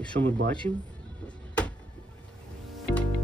І що ми бачимо?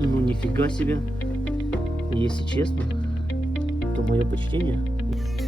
Ну ніфіга себе. Если чесно, то моє почтение.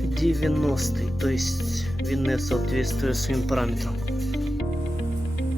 90-й, то есть він не соответствує своїм параметрам.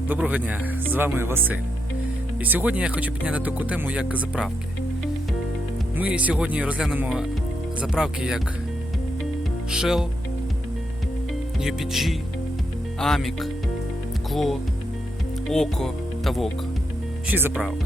Доброго дня, з вами Василь. І сьогодні я хочу підняти таку тему, як заправки. Ми сьогодні розглянемо заправки як Shell, UPG, Amic, Klo, Око та VOG. Шість заправок.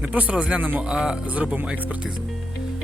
Не просто розглянемо, а зробимо експертизу.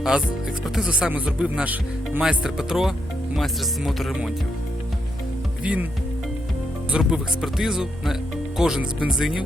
А експертизу саме зробив наш майстер Петро, майстер з моторемонтів. Він зробив експертизу на кожен з бензинів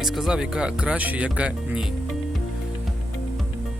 і сказав, яка краще, яка ні.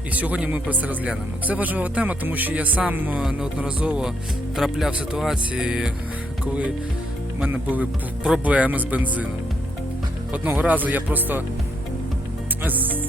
І сьогодні ми про це розглянемо. Це важлива тема, тому що я сам е, неодноразово трапляв в ситуації, коли в мене були проблеми з бензином. Одного разу я просто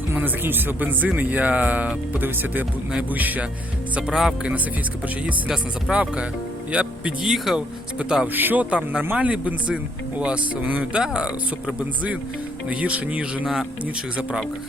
у мене закінчився бензин, і я подивився, де найближча заправка, і на Софійська Причаїдці ясна заправка. Я під'їхав, спитав, що там, нормальний бензин у вас? Вони, да, супер бензин, не гірше, ніж на інших заправках.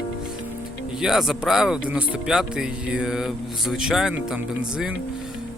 Я заправив 95-й е, звичайний там бензин.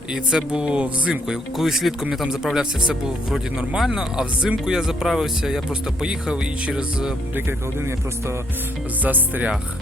І це було взимку. І Коли слідком я там заправлявся, все було вроді нормально, а взимку я заправився, я просто поїхав і через е, декілька годин я просто застряг.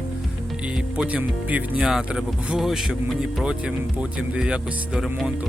І потім півдня треба було, щоб мені потім, потім де якось до ремонту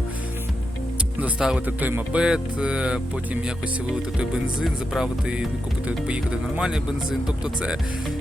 доставити той мопед, е, потім якось вилити той бензин, заправити, купити, поїхати нормальний бензин. Тобто це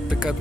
така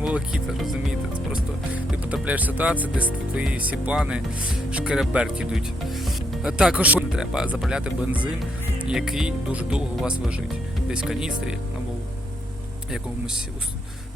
волокіта, розумієте? Це просто ти потрапляєш в ситуацію, де твої всі плани шкереберть йдуть. Також не треба заправляти бензин, який дуже довго у вас лежить. Десь в каністрі або в якомусь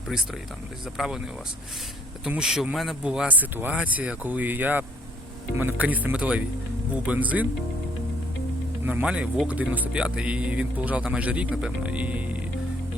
пристрої, там десь заправлений у вас. Тому що в мене була ситуація, коли я. У мене в каністрі металевій був бензин, нормальний ВОК 95, і він полежав там майже рік, напевно. І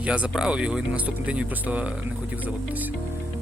я заправив його, і на наступний день він просто не хотів заводитися.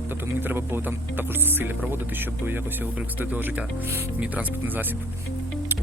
Тобто мені треба було там також зусилля проводити, щоб якось його привести до життя, мій транспортний засіб.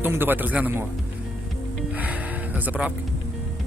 Тому давайте розглянемо заправки,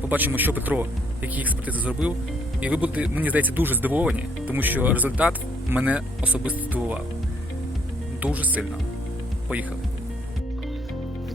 побачимо, що Петро, які експертизи зробив. І ви будете, мені здається, дуже здивовані, тому що результат мене особисто здивував. Дуже сильно. Поїхали.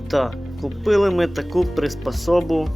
Так, купили ми таку приспособу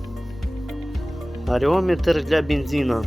аріометр для бензина.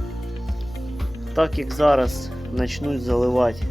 Так як зараз почнуть заливати,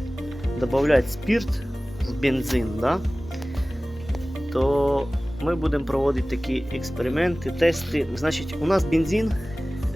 додавати спирт в бензин, да? то ми будемо проводити такі експерименти, тести. Значить, у нас бензин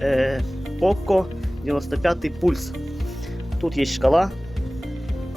е, Око 95 пульс. Тут є шкала.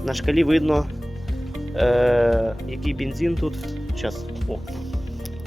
На шкалі видно, е, який бензин тут. Зараз. О,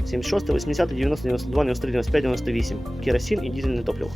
76, 80, 90, 92, 93, 95, 98. Керосин і дизельне топливо.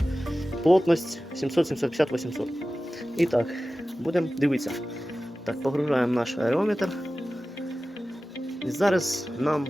Плотність 700, 750, 800. І так, будемо дивитися. Так, погружаємо наш аерометр. І зараз нам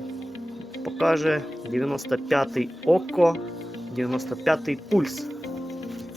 покаже 95-й око, 95-й пульс.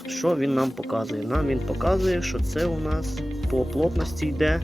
Що він нам показує? Нам він показує, що це у нас по плотності йде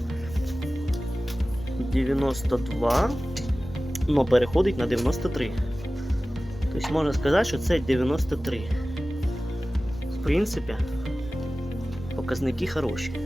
92 но переходить на 93. Тобто можна сказати, що це 93. В принципі, показники хороші.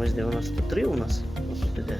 Ось 93 у нас. Ось тут іде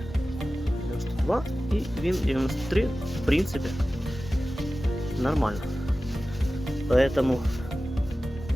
92 і він 93, в принципі, нормально. Поэтому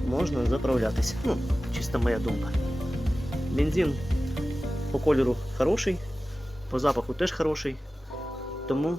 можна заправлятися. Ну, чисто моя думка. Бензин по кольору хороший, по запаху теж хороший. Тому,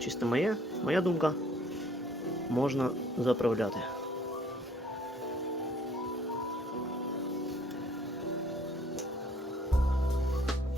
чисто моя, моя думка, можна заправляти.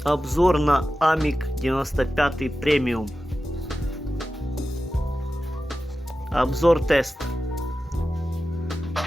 Обзор на Amic 95 премиум. Обзор тест.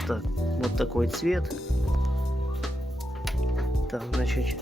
Так, вот такой цвет. Так, значит,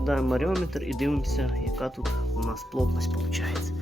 кидаємо аріометр і дивимося, яка тут у нас плотність виходить.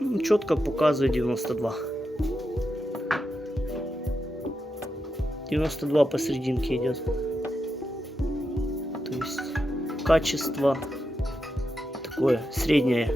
Ну, Чітко показує 92. 92 посерединке идет. качество такое среднее.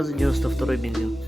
Показывает 92 бензин.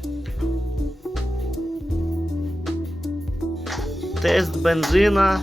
Тест бензина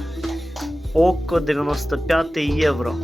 ОККО 95 євро.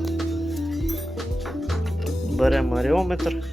Беремо аріометр.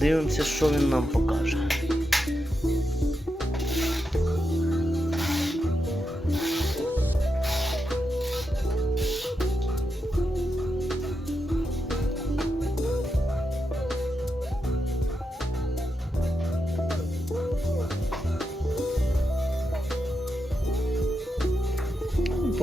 Дивимося, що він нам покаже.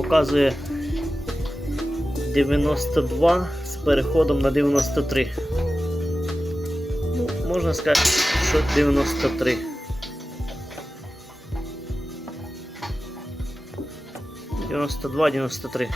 Показує 92 з переходом на 93. Ну, можна сказати, що 93. Девяносто два, девяносто три.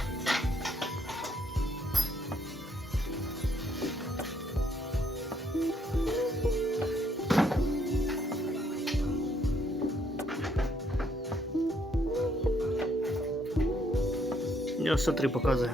Девяносто три показує.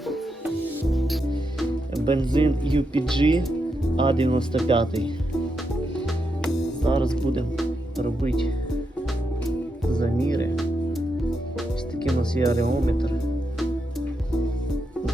Бензин UPG А95. Зараз будемо робити заміри. Ось такий у нас є аріометр.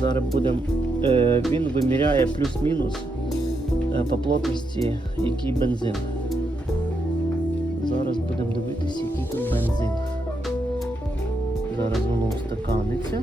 Зараз будемо. Е, він виміряє плюс-мінус е, по плотності, який бензин. Зараз будемо дивитися, який тут бензин. Зараз воно устаканиться.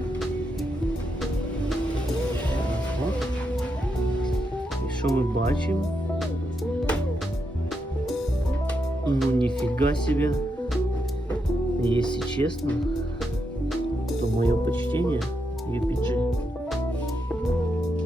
що ми бачимо? Ну нифига себе. Если честно, то мое почтение UPG.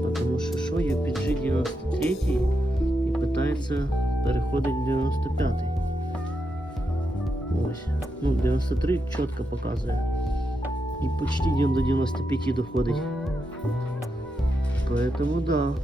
Потому что что UPG 93 и пытается переходить в 95. Ось. Ну, 93 чітко показує. І почти до 95 доходить. Поэтому да.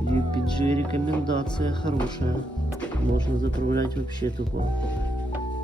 UPG рекомендация хорошая. Можно заправлять вообще тупо.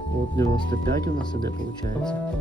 Вот 95 у нас иде получается.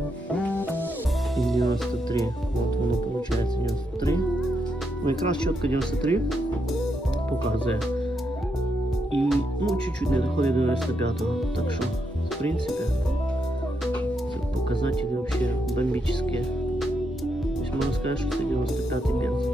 И 93. Вот воно получается 93. Ну якраз чітко 93 показує. І ну чуть-чуть не доходить до 95-го. Так що, в принципі, це показателі вообще бомбические. То есть можно сказать, что это 95-й бенз.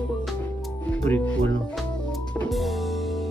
Прикольно.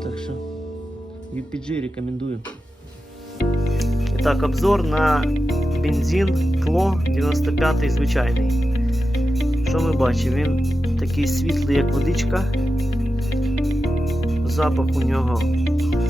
Так що UPG рекомендую. Так, обзор на бензин Кло 95 звичайний. Що ми бачимо? Він такий світлий, як водичка. Запах у нього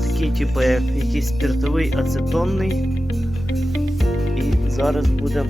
такий, типу, як якийсь спиртовий ацетонний. І зараз будемо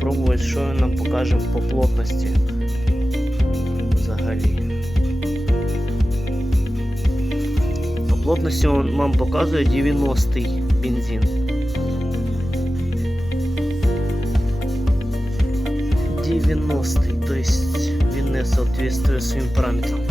пробувати, що він нам покаже по плотності взагалі. Плотності он вам показує 90-й бензин. 90-й, то есть він не соответствує своїм параметрам.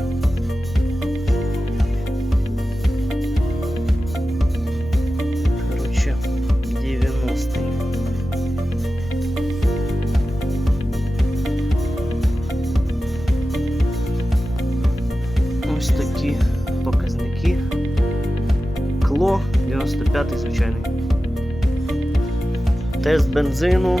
Бензину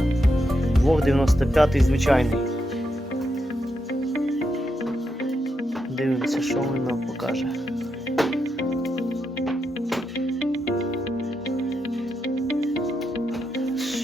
295 звичайний. Дивимося, що він нам покаже.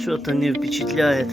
Що-то не впечатляє.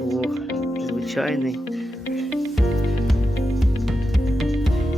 Ох, звичайний.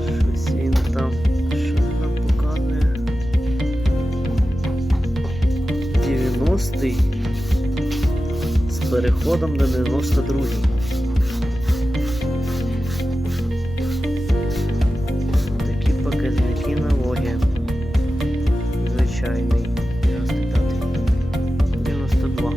Щось він там. Що нам показує? 90-й з переходом на 92-й. Такі показники налоги. Звичайний 95-й. 92.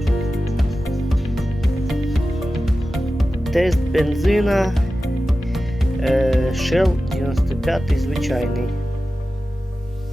Тест бензина е, Shell 95 звичайний.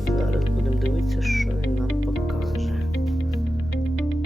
Зараз будемо дивитися, що він нам покаже.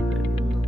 Він нам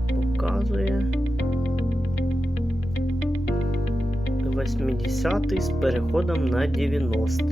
80 з переходом на 90.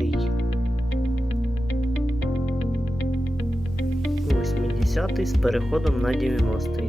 80 з переходом на 90.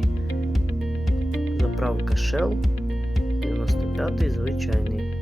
Заправка Shell. 95 звичайний.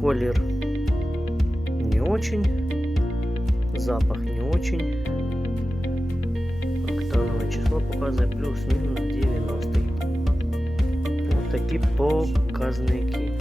Колір не очень. Запах не очень. Октановое число показывает плюс-минус 90. Такие показники.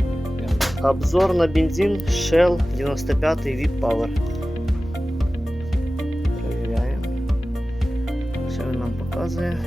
Обзор на бензин Shell 95 VIP Power. Проверяем. Що він нам показує?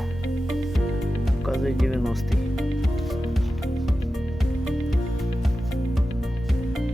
Показує 90.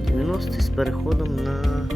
90 з переходом на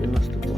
92.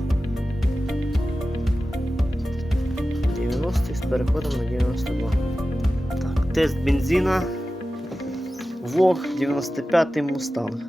90 з переходом на 92. Так, тест бензина. Вог 95 Мустанг.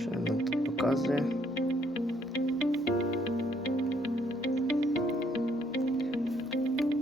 Що він нам тут показує?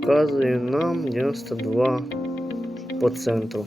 Показує нам 92 по центру.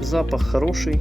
Запах хороший.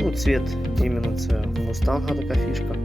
Ну, цвет іменно це мустанга така фішка.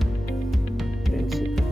В принципі.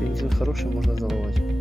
Бензин хороший, можна заливати.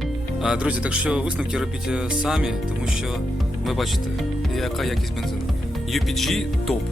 Друзі, так що висновки робіть е, самі, тому що ви бачите, яка якість бензину. UPG топ.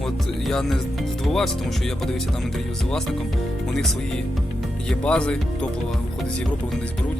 От я не здивувався, тому що я подивився там інтерв'ю з власником. У них свої є бази, топлива, виходить з Європи, вони десь беруть.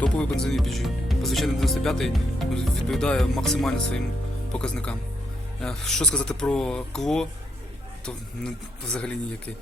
Топовий бензин UPG. Звичайно, 95-й відповідає максимально своїм показникам. Е, Що сказати про кло, то взагалі ніякий.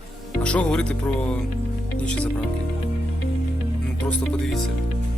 А що говорити про інші заправки? Ну просто подивіться.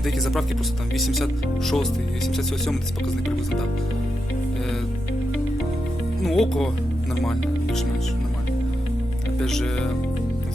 Деякі заправки просто там 86, 87 десь показник приблизно так. Е, ну, око нормально, більш-менш нормально. Опять же,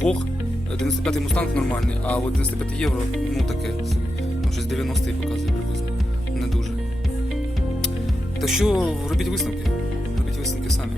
Вог, 95-й мустанг нормальний, а от 95 євро, ну таке, собі. ну, щось 90 показує приблизно. Не дуже. Так що робіть висновки. Робіть висновки самі.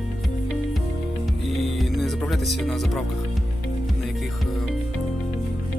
І не заправляйтеся на заправках, на яких е,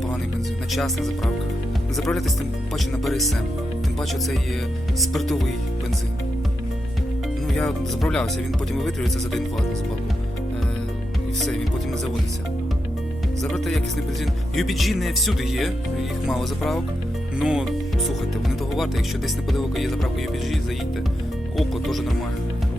поганий бензин, на частних заправках. Не заправляйтесь тим паче на БРСМ, тим паче це є спиртовий бензин. Ну я заправлявся, він потім витрюється за день-два з баку. Е, і все, він потім не заводиться. Забрати якісний бензин. UPG не всюди є, їх мало заправок. Ну, слухайте, вони того варті, якщо десь неподалеку є заправка UPG, заїдьте. Око теж нормально.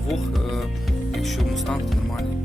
Вог, е, якщо Мустанг, то нормальний.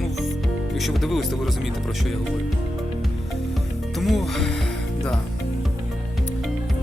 Ну, якщо ви дивились, то ви розумієте, про що я говорю. Тому.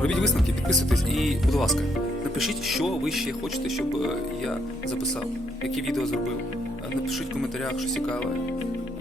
Робіть висновки, підписуйтесь і, будь ласка, напишіть, що ви ще хочете, щоб е, я записав, які відео зробив. Е, Напишіть в коментарях, що цікаве,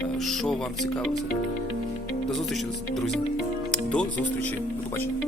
е, що вам цікаво. До зустрічі, друзі. До зустрічі. До побачення.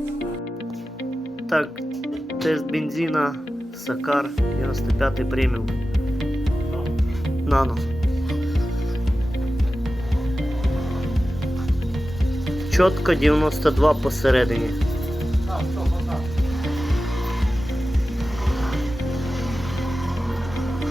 Так, тест бензина Сакар 95 преміум. Нано. Чітко 92 посередині.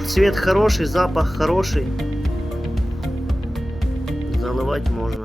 Цвет хороший, запах хороший. Заливать можно.